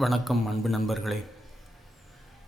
வணக்கம் அன்பு நண்பர்களே.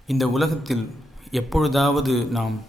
இந்த உலகத்தில் எப்பொழுதாவது நாம்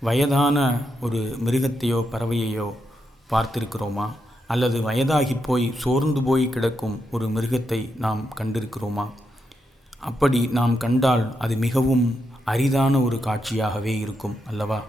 வயதான ஒரு மிருகத்தையோ பறவையையோ பார்த்திருக்கிறோமா? அல்லது வயதாகி போய் சோர்ந்து போய் கிடக்கும் ஒரு மிருகத்தை நாம் கண்டிருக்கிறோமா? அப்படி நாம் கண்டால் அது மிகவும் அரிதான ஒரு காட்சியாகவே இருக்கும் அல்லவா?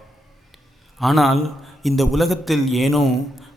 ஆனால் இந்த உலகத்தில் ஏனோ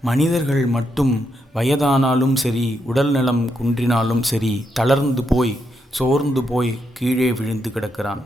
மனிதர்கள் மட்டும் வயதானாலும் சரி உடல் நலம் குன்றினாலும் சரி தளர்ந்து போய் சோர்ந்து போய் கீழே விழுந்து கிடக்கிறான்.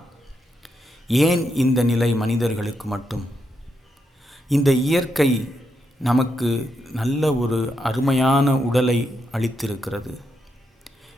ஏன் இந்த நிலை மனிதர்களுக்கு மட்டும்? இந்த இயற்கை நமக்கு நல்ல ஒரு அருமையான உடலை அளித்திருக்கிறது.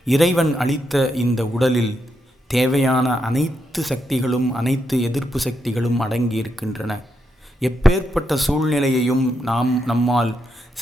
இறைவன் அளித்த இந்த உடலில் தேவையான அனைத்து சக்திகளும் அனைத்து எதிர்ப்பு சக்திகளும் அடங்கி இருக்கின்றன எப்பேற்பட்ட சூழ்நிலையையும் நாம் நம்மால்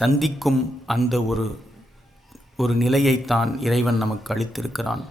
சந்திக்கும் அந்த ஒரு ஒரு நிலையைத்தான் இறைவன் நமக்கு அளித்திருக்கிறான்.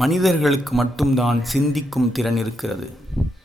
மனிதர்களுக்கு மட்டும்தான் சிந்திக்கும் திறன் இருக்கிறது.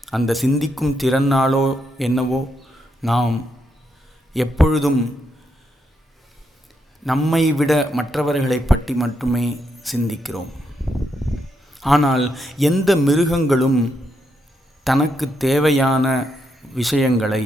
அந்த சிந்திக்கும் திறனாலோ என்னவோ நாம் எப்பொழுதும் நம்மை விட மற்றவர்களை பற்றி மட்டுமே சிந்திக்கிறோம். ஆனால் எந்த மிருகங்களும் தனக்கு தேவையான விஷயங்களை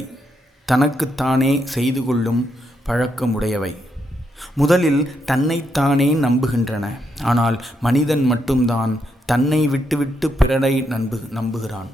தனக்குத்தானே செய்து கொள்ளும் பழக்கமுடையவை. முதலில் தன்னைத்தானே நம்புகின்றன. ஆனால் மனிதன் மட்டும்தான் தன்னை விட்டுவிட்டு பிறரை நம்பு நம்புகிறான்.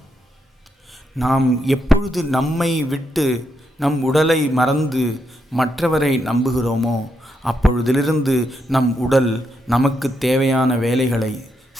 நாம் எப்பொழுது நம்மை விட்டு நம் உடலை மறந்து மற்றவரை நம்புகிறோமோ அப்பொழுதிலிருந்து நம் உடல் நமக்கு தேவையான வேலைகளை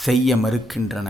செய்ய மறுக்கின்றன.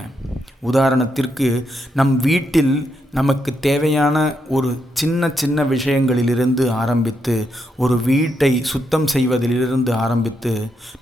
உதாரணத்திற்கு நம் வீட்டில் நமக்கு தேவையான ஒரு சின்ன சின்ன விஷயங்களிலிருந்து ஆரம்பித்து ஒரு வீட்டை சுத்தம் செய்வதிலிருந்து ஆரம்பித்து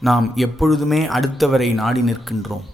நாம் எப்பொழுதுமே அடுத்தவரை நாடி நிற்கின்றோம்.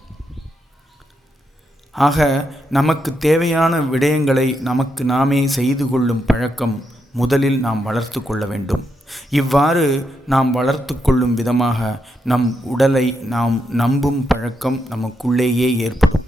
ஆக நமக்கு தேவையான விடயங்களை நமக்கு நாமே செய்து கொள்ளும் பழக்கம் முதலில் நாம் வளர்த்து கொள்ள வேண்டும். இவ்வாறு நாம் வளர்த்து கொள்ளும் விதமாக நம் உடலை நாம் நம்பும் பழக்கம் நமக்குள்ளேயே ஏற்படும்.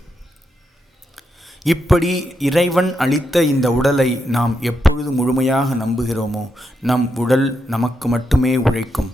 இப்படி இறைவன் அளித்த இந்த உடலை நாம் எப்பொழுது முழுமையாக நம்புகிறோமோ நம் உடல் நமக்கு மட்டுமே உழைக்கும்.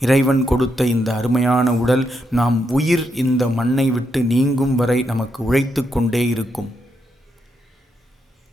இறைவன் கொடுத்த இந்த அருமையான உடல் நாம் உயிர் இந்த மண்ணை விட்டு நீங்கும் வரை நமக்கு உழைத்து கொண்டே இருக்கும்.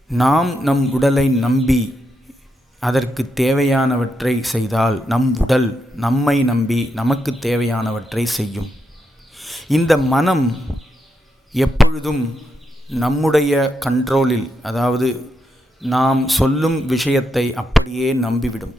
நாம் நம் உடலை நம்பி அதற்கு தேவையானவற்றை செய்தால் நம் உடல் நம்மை நம்பி நமக்கு தேவையானவற்றை செய்யும். இந்த மனம் எப்பொழுதும் நம்முடைய கண்ட்ரோலில் அதாவது நாம் சொல்லும் விஷயத்தை அப்படியே நம்பிவிடும்.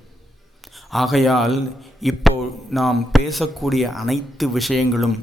ஆகையால் இப்போ நாம் பேசக்கூடிய அனைத்து விஷயங்களும்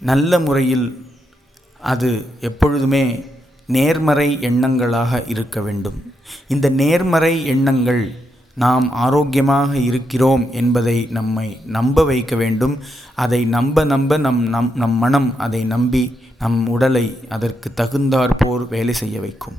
நல்ல முறையில் அது எப்பொழுதுமே நேர்மறை எண்ணங்களாக இருக்க வேண்டும். இந்த நேர்மறை எண்ணங்கள் நாம் ஆரோக்கியமாக இருக்கிறோம் என்பதை நம்மை நம்ப வைக்க வேண்டும். அதை நம்ப நம்ப நம் நம் நம் மனம் அதை நம்பி நம் உடலை அதற்கு தகுந்தாற்போர் வேலை செய்ய வைக்கும்.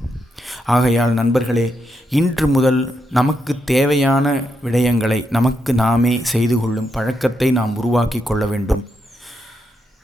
ஆகையால் நண்பர்களே இன்று முதல் நமக்கு தேவையான விடயங்களை நமக்கு நாமே செய்து கொள்ளும் பழக்கத்தை நாம் உருவாக்கி கொள்ள வேண்டும்.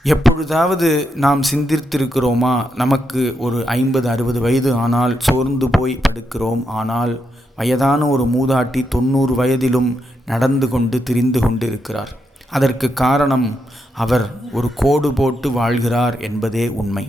எப்பொழுதாவது நாம் சிந்தித்திருக்கிறோமா? நமக்கு ஒரு ஐம்பது அறுபது வயது ஆனால் சோர்ந்து போய் படுக்கிறோம். ஆனால் வயதான ஒரு மூதாட்டி தொண்ணூறு வயதிலும் நடந்து கொண்டு திரிந்து கொண்டு இருக்கிறார் அதற்கு காரணம் அவர் ஒரு கோடு போட்டு வாழ்கிறார் என்பதே உண்மை.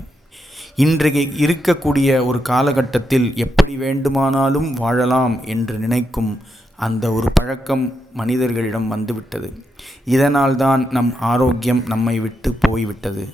இன்றைக்கு இருக்கக்கூடிய ஒரு காலகட்டத்தில் எப்படி வேண்டுமானாலும் வாழலாம் என்று நினைக்கும் அந்த ஒரு பழக்கம் மனிதர்களிடம் வந்துவிட்டது. இதனால்தான் நம் ஆரோக்கியம் நம்மை விட்டு போய்விட்டது.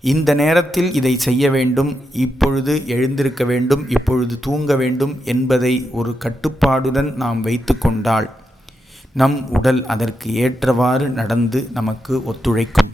இந்த நேரத்தில் இதை செய்ய வேண்டும் இப்பொழுது எழுந்திருக்க வேண்டும் இப்பொழுது தூங்க வேண்டும் என்பதை ஒரு கட்டுப்பாடுடன் நாம் வைத்து கொண்டால் நம் உடல் அதற்கு ஏற்றவாறு நடந்து நமக்கு ஒத்துழைக்கும்.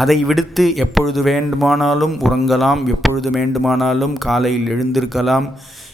அதை விடுத்து எப்பொழுது வேண்டுமானாலும் உறங்கலாம் எப்பொழுது வேண்டுமானாலும் காலையில் எழுந்திருக்கலாம்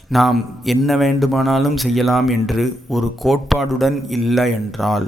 நாம் என்ன வேண்டுமானாலும் செய்யலாம் என்று ஒரு கோட்பாடுடன் இல்லை என்றால்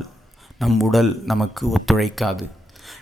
நம் உடல் நமக்கு ஒத்துழைக்காது.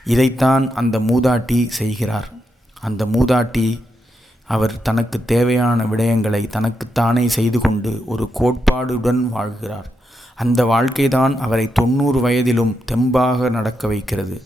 இதைத்தான் அந்த மூதாட்டி செய்கிறார். அந்த மூதாட்டி அவர் தனக்கு தேவையான விடயங்களை தனக்குத்தானே செய்து கொண்டு ஒரு கோட்பாடுடன் வாழ்கிறார். அந்த வாழ்க்கைதான் அவரை தொண்ணூறு வயதிலும் தெம்பாக நடக்க வைக்கிறது.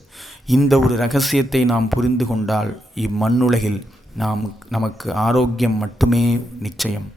இந்த ஒரு ரகசியத்தை நாம் புரிந்து கொண்டால் இம்மண்ணுலகில் நாம் நமக்கு ஆரோக்கியம் மட்டுமே நிச்சயம்.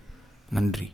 நன்றி.